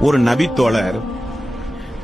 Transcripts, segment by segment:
ஒரு நபித்தோழர்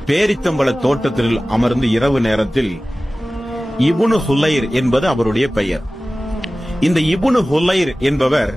பேரித்தம்பல தோட்டத்தில் அமர்ந்து இரவு நேரத்தில் இபுனு ஹுலைர் என்பது அவருடைய பெயர். இந்த இபுனு ஹுலைர் என்பவர்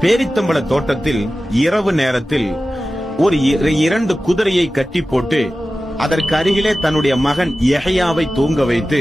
பேரித்தம்பல தோட்டத்தில் இரவு நேரத்தில் ஒரு இர- இரண்டு குதிரையை கட்டி போட்டு அதற்கு அருகிலே தன்னுடைய மகன் எஹையாவை தூங்க வைத்து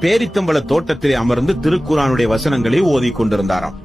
பேரித்தம்பல தோட்டத்திலே அமர்ந்து திருக்குறானுடைய வசனங்களை ஓதிக் கொண்டிருந்தாராம்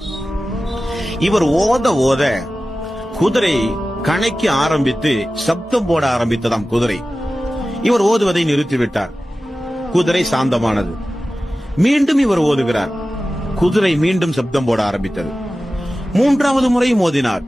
இவர் ஓத ஓத குதிரை கணைக்கு ஆரம்பித்து சப்தம் போட ஆரம்பித்ததாம் குதிரை. இவர் ஓதுவதை நிறுத்திவிட்டார். குதிரை சாந்தமானது. மீண்டும் இவர் ஓதுகிறார். குதிரை மீண்டும் சப்தம் போட ஆரம்பித்தது. மூன்றாவது முறையும் ஓதினார்.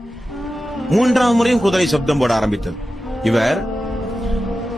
மூன்றாவது முறையும் குதிரை சப்தம் போட ஆரம்பித்தது. இவர்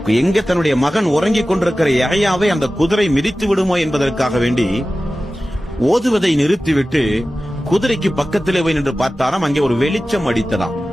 எங்க தன்னுடைய மகன் உறங்கிக் கொண்டிருக்கிற எகையாவை அந்த குதிரை மிதித்து விடுமோ என்பதற்காக வேண்டி ஓதுவதை நிறுத்திவிட்டு குதிரைக்கு பக்கத்திலே போய் நின்று பார்த்தாராம். அங்கே ஒரு வெளிச்சம் அடித்ததாம்.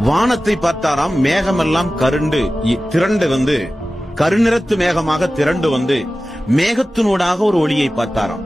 வானத்தை பார்த்தாராம் மேகமெல்லாம் கருண்டு இ- திரண்டு வந்து கருநிறத்து மேகமாக திரண்டு வந்து மேகத்தினூடாக ஒரு ஒளியை பார்த்தாராம்.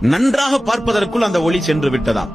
நன்றாக பார்ப்பதற்குள் அந்த ஒளி சென்று விட்டதாம்.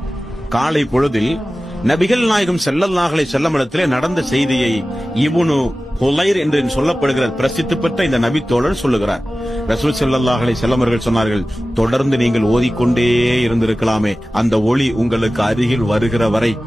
காலை பொழுதில் நபிகள் நாயகம் செல்லல்லாஹலை செல்லமிடத்திலே நடந்த செய்தியை இபுனு ஹுலைர் என்று சொல்லப்படுகிற பிரசித்தி பெற்ற இந்த நபி தோழர் சொல்லுகிறார். ரசூல் செல்லல்லாஹலை செல்லமர்கள் சொன்னார்கள் தொடர்ந்து நீங்கள் ஓதிக்கொண்டே இருந்திருக்கலாமே அந்த ஒளி உங்களுக்கு அருகில் வருகிற வரை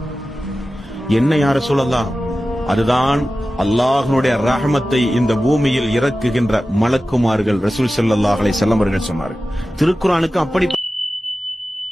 என்ன யார சொல்லலாம் அதுதான் அல்லாஹ்னுடைய ரஹமத்தை இந்த பூமியில் இறக்குகின்ற மலக்குமார்கள் ரசூல் செல்லல்லாஹலை செல்லவர்கள் சொன்னார்கள். திருக்குறானுக்கு அப்படி